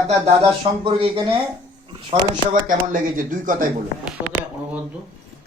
আপনার দাদার সম্পর্কে এখানে স্মরণ সভা কেমন লেগেছে? দুই কথাই বলুন। এক কথায় অনবদ্য।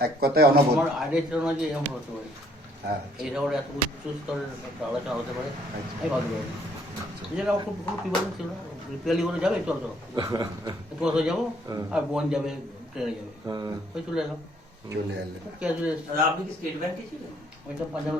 এক কথায় অনবদ্য। আমার আইডিয়া ছিল না যে এমন হতে পারে। হ্যাঁ। এই শহরে এত উচ্চ স্তরের একটা আলোচনা হতে পারে। আমি ভাবতে পারিনি। এই জন্য আমার খুব খুব প্রিপারেশন ছিল। না পিয়ালি করে যাবে চল চলো। বসে যাব আর বোন যাবে ট্রেনে যাবে। ওই চলে এলাম। চলে আপনি কি স্টেট ব্যাংকে ছিলেন? ওইটা পাঞ্জাব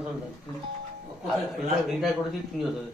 কোথায়? রিটায়ার করেছি তিন বছর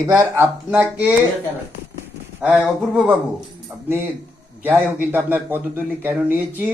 এবার আপনাকে হ্যাঁ অপূর্ব বাবু আপনি যাই হোক কিন্তু আপনার পদতুলি কেন নিয়েছি?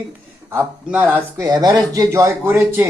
আপনার আজকে এভারেস্ট যে জয় করেছে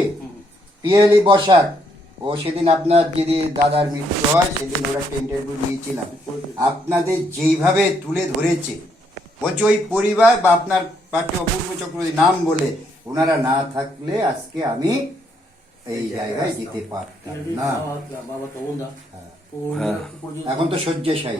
পিএলই বসাক ও সেদিন আপনার যদি দাদার মৃত্যু হয় সেদিন ওরা একটা ইন্টারভিউ নিয়েছিলাম। আপনাদের যেইভাবে তুলে ধরেছে বলছে ওই পরিবার বা আপনার পার্টি অপূর্ব চক্রবর্তী নাম বলে ওনারা না থাকলে আজকে আমি এই জায়গায় যেতে পারতাম না। বাবা তবন দা এখন তো শয্যাশায়ী।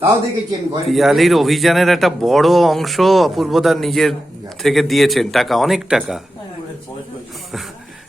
তাও দেখেছি আমি ঘরে পিয়ালির অভিযানের একটা বড় অংশ অপূর্বদার নিজের থেকে দিয়েছেন। টাকা অনেক টাকা।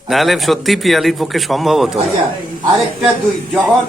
নাহলে সত্যি পিয়ালির পক্ষে সম্ভব হতো আচ্ছা আরেকটা দুই যখন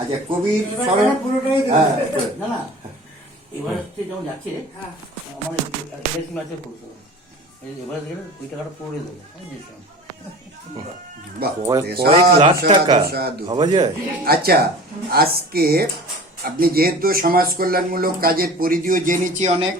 আচ্ছা কবির স্মরণ হ্যাঁ, না না। এবার হচ্ছে যখন যাচ্ছে আমার এবার ওই টাকাটা পড়ে দেবে আমি দিয়েছিলাম আচ্ছা আজকে আপনি যেহেতু সমাজ কল্যাণমূলক কাজের পরিধিও জেনেছি অনেক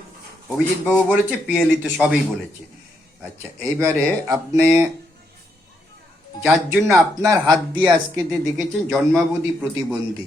অভিজিৎ বাবু বলেছে পিএলই তো সবই বলেছে। আচ্ছা এইবারে আপনি যার জন্য আপনার হাত দিয়ে আজকে যে দেখেছেন জন্মাবধি প্রতিবন্ধী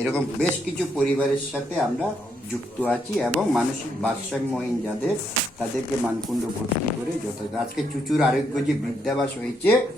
এরকম বেশ কিছু পরিবারের সাথে আমরা যুক্ত আছি এবং মানসিক ভারসাম্যহীন যাদের, তাদেরকে মানকুণ্ড ভর্তি করে যত আজকে চুচুর আরোগ্য যে বৃদ্ধাবাস হয়েছে,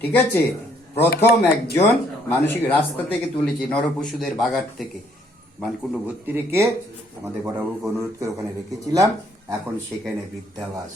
ঠিক আছে? প্রথম একজন মানসিক রাস্তা থেকে তুলেছি, নরপশুদের বাগার থেকে। মানকুণ্ড ভর্তি রেখে আমাদের বড়বাবুকে অনুরোধ করে ওখানে রেখেছিলাম। এখন সেখানে বৃদ্ধাবাস।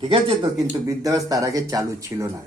ঠিক আছে তো? কিন্তু বৃদ্ধাবাস তার আগে চালু ছিল না।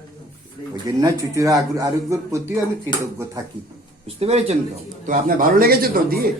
ওই জন্য চুচুরা আরোগ্যর প্রতিও আমি কৃতজ্ঞ থাকি। বুঝতে পেরেছেন তো? তো আপনার ভালো লেগেছে তো দিয়ে?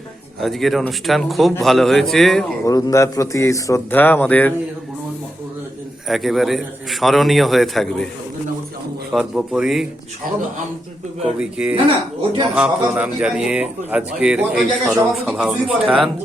আজকের অনুষ্ঠান খুব ভালো হয়েছে। অরুণদার প্রতি এই শ্রদ্ধা আমাদের একেবারে স্মরণীয় হয়ে থাকবে। সর্বোপরি কবিকে মহাপ্রণাম জানিয়ে আজকের এই স্মরণ সভা। অনুষ্ঠান।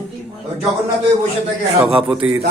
সভাপতির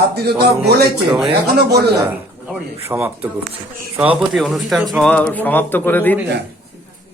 সমাপ্ত করছি। সভাপতি অনুষ্ঠান সমা- সমাপ্ত করে দিন।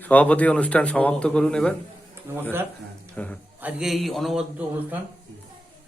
সভাপতি অনুষ্ঠান সমাপ্ত করুন এবার। নমস্কার। আজকে এই অনবদ্য অনুষ্ঠান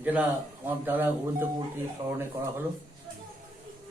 যেটা আমার দ্বারা অরুণ চক্রবর্তী স্মরণে করা হলো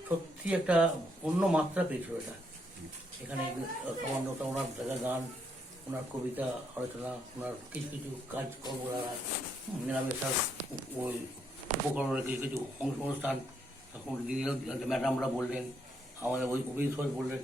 সত্যি একটা অন্য মাত্রা পেয়েছিল এটা। এখানে সামান্যতা ওনার গান ওনার কবিতা আলোচনা ওনার কিছু কিছু কাজকর্ম দ্বারা নিরামিষার ওই উপকরণের কিছু কিছু অংশ অনুষ্ঠান তখন ম্যাডামরা বললেন আমাদের ওই অভিষেক বললেন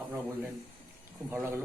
আপনারা বললেন খুব ভালো লাগল।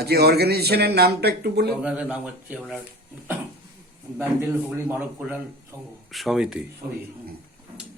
আচ্ছা অর্গানাইজেশনের নামটা একটু বলুন। ওনাদের নাম হচ্ছে ওনার ব্যান্ডেল হুগলি মানব কল্যাণ সমিতি।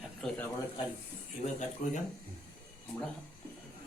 একশো তারপরে কাজ এভাবে কাজ করে যান। আমরা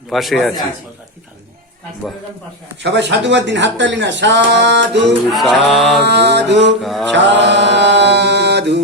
পাশে আছি। সবাই সাধুবাদ দিন হাততালি না। সাধু সাধু, সাধু। সাধু।